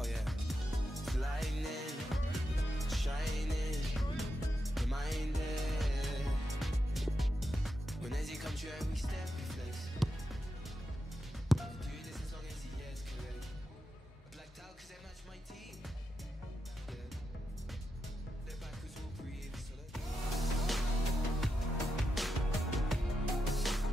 Oh yeah.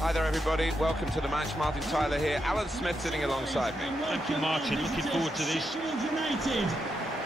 Hi there, everybody. Welcome to the match. Martin Tyler here. Alan Smith sitting alongside me. Thank you, Martin. Looking forward to this.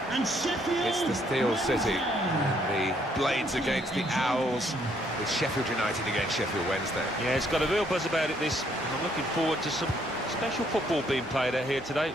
And Sheffield. It's the Steel City. The Blades against the Owls. With Sheffield United against Sheffield Wednesday. Yeah, it's got a real buzz about it, this. I'm looking forward to some special football being played out here today.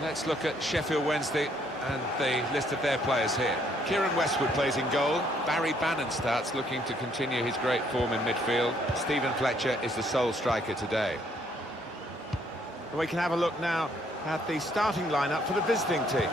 Let's look at Sheffield Wednesday and the list of their players here. Keiren Westwood plays in goal. Barry Bannan starts looking to continue his great form in midfield. Steven Fletcher is the sole striker today. We can have a look now at the starting lineup for the visiting team.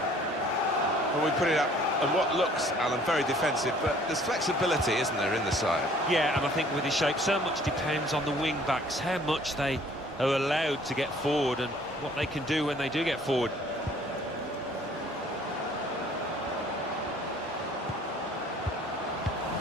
Well, we put it up and what looks, Alan, very defensive, but there's flexibility, isn't there, in the side? Yeah, and I think with his shape, so much depends on the wing-backs, how much they are allowed to get forward and what they can do when they do get forward.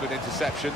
Good interception.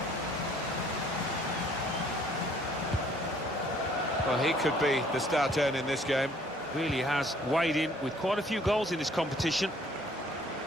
Well, he could be the star turn in this game. Really has weighed in with quite a few goals in this competition.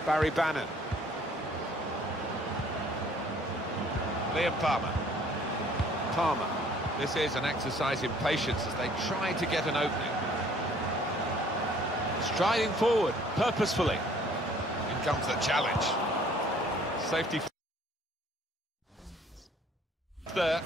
Barry Bannan. Liam Palmer. Palmer. This is an exercise in patience as they try to get an opening. Striding forward, purposefully. In comes the challenge. Safety there.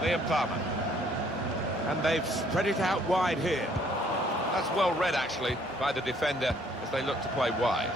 Liam Palmer. And they've spread it out wide here. That's well read, actually, by the defender as they look to play wide.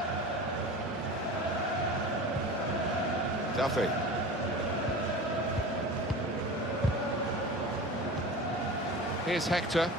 Duffy. Here's Hector.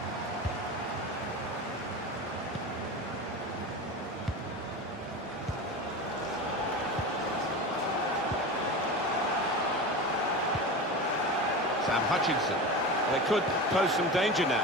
Sam Hutchinson. They could pose some danger now.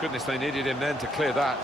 Goodness, they needed him then to clear that.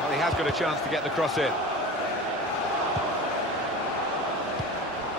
Well, he has got a chance to get the cross in.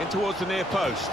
In towards the near post.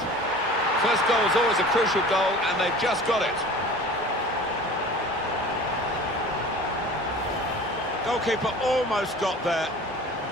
First goal is always a crucial goal, and they've just got it. Goalkeeper almost got there,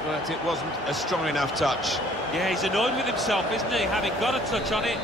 but it wasn't a strong enough touch. Yeah, he's annoyed with himself, isn't he? Having got a touch on it,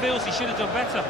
feels he should have done better.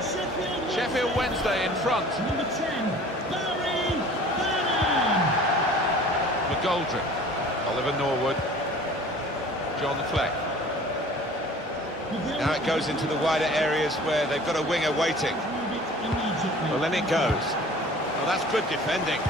Sheffield, Sheffield Wednesday in front. Number 10, Barry Bannan. McGoldrick, Oliver Norwood, John Fleck. Now it goes into the wider areas where they've got a winger waiting. Move it immediately. Well, then it goes. Well, that's good defending.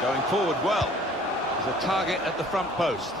Going forward well. There's a target at the front post.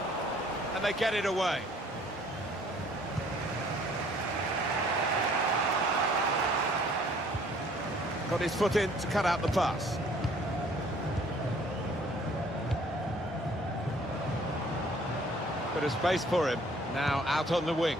And they get it away. Got his foot in to cut out the pass. Bit of space for him. Now out on the wing.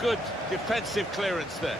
Good defensive clearance there.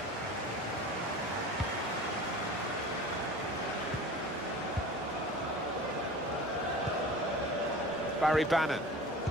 Barry Bannan.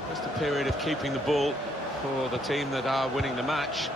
Just a period of keeping the ball for the team that are winning the match.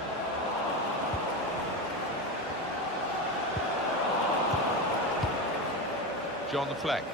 John the Fleck.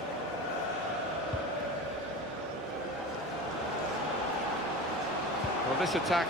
Well, this attack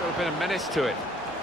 got a bit of menace to it.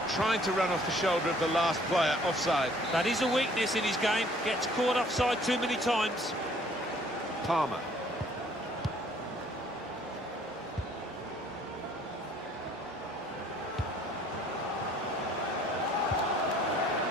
Trying to run off the shoulder of the last player, offside. That is a weakness in his game. Gets caught offside too many times. Palmer.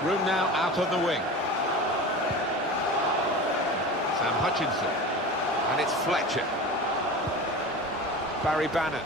Room now out on the wing. Sam Hutchinson. And it's Fletcher. Barry Bannan.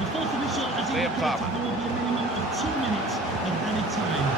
The fourth official has Liam indicated Palmer. there will be a minimum of two minutes of added time.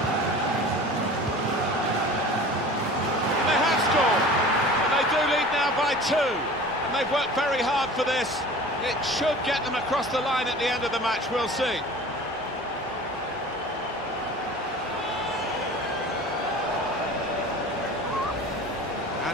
They have scored, and they do lead now by two. And they've worked very hard for this. It should get them across the line at the end of the match, we'll see.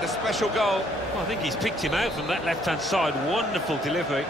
And a special goal. Well, I think he's picked him out from that left-hand side. Wonderful delivery.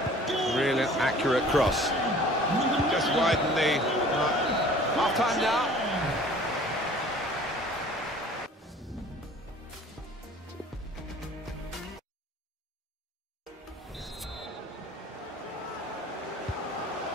Really accurate cross. Just widen the... Half time now.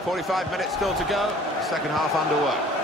Forty-five minutes still to go. Second half underway.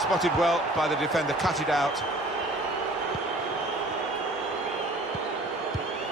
Spotted well by the defender, cut it out.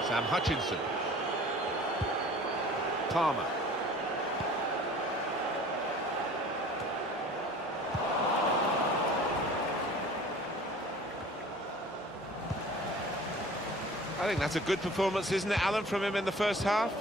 Sam Hutchinson. Palmer. I think that's a good performance, isn't it, Alan, from him in the first half?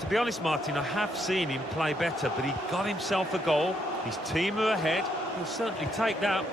To be honest, Martin, I have seen him play better, but he got himself a goal. His team are ahead. He'll certainly take that.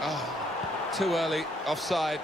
Ah, too early, offside.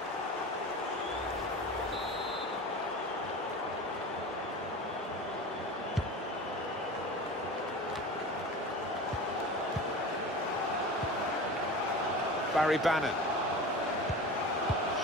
Barry Bannan.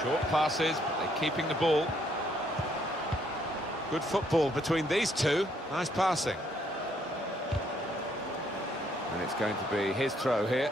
Short passes, they're keeping the ball. Good football between these two. Nice passing. And it's going to be his throw here.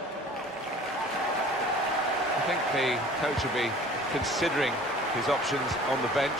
I think the coach will be considering his options on the bench.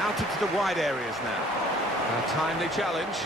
Out into the wide areas now. A timely challenge.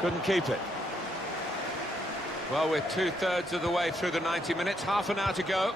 Couldn't keep it. Well, we're two-thirds of the way through the 90 minutes, half an hour to go.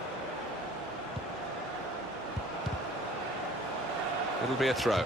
It'll be a throw.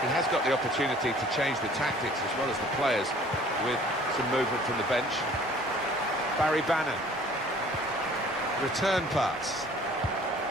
He has got the opportunity to change the tactics as well as the players with some movement from the bench. Barry Bannan. Return pass.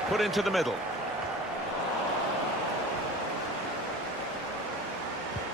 Put into the middle.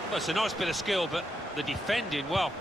Well, it's a nice bit of skill, but the defending, well,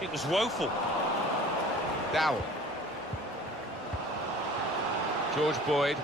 it was woeful. Dowell. George Boyd.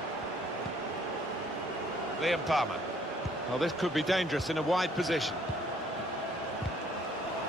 Liam Palmer. Well, this could be dangerous in a wide position.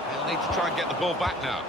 They'll need to try and get the ball back now.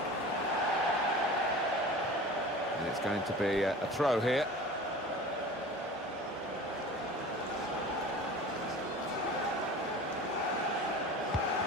And it's going to be a, a throw here.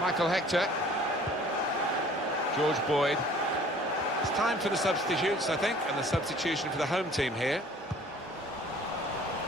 Michael Hector. George Boyd. It's time for the substitutes, I think, and the substitution for the home team here.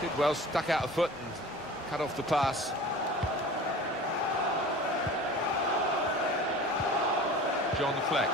Did well, stuck out a foot and cut off the pass. John Fleck.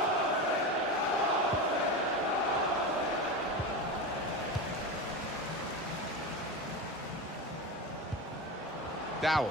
Dowell.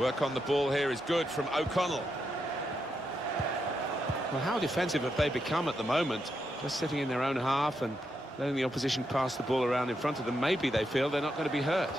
Work on the ball here is good from O'Connell. Well, how defensive have they become at the moment? Just sitting in their own half and letting the opposition pass the ball around in front of them. Maybe they feel they're not going to be hurt.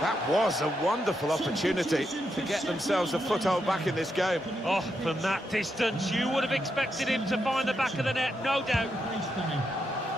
That was a wonderful opportunity to get themselves a foothold back in this game. Oh, from that distance, you would have expected him to find the back of the net, no doubt.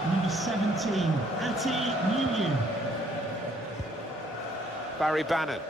Number 17, Atdhe Nuhiu. Barry Bannan.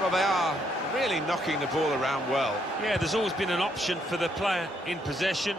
Well, they are really knocking the ball around well. Yeah, there's always been an option for the player in possession,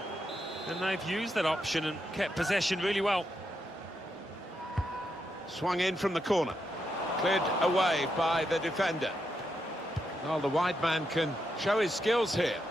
and they've used that option and kept possession really well. Swung in from the corner. Cleared away by the defender. Well, the wide man can show his skills here.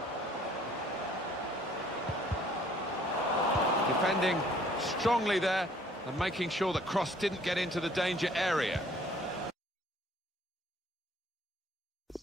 Defending strongly there and making sure that Cross didn't get into the danger area.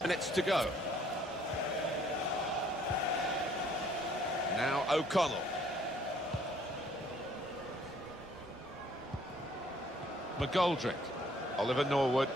Minutes to go. Now O'Connell. McGoldrick. Oliver Norwood.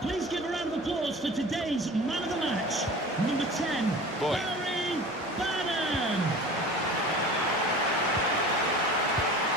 Please give a round of applause for today's man of the match, number 10, Boyd. Barry Bannan.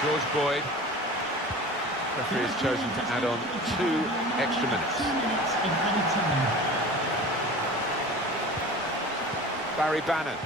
George Boyd. Referee has chosen to add on two extra minutes. Two minutes of added time. Barry Bannan.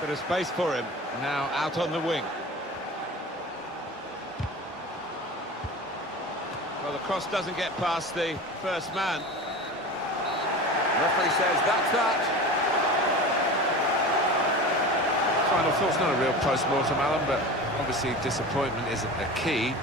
Bit of space for him. Now out on the wing. Well, the cross doesn't get past the first man. Referee says that's that. Final thoughts, not a real post-mortem, Alan, but obviously disappointment is a key.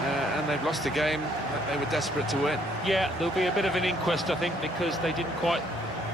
Uh, and they've lost a game that they were desperate to win. Yeah, there'll be a bit of an inquest, I think, because they didn't quite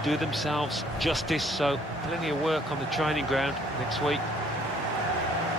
do themselves justice, so plenty of work on the training ground next week.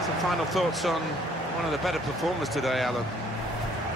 Some final thoughts on one of the better performers today, Alan.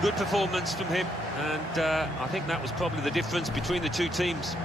Good performance from him, and uh, I think that was probably the difference between the two teams.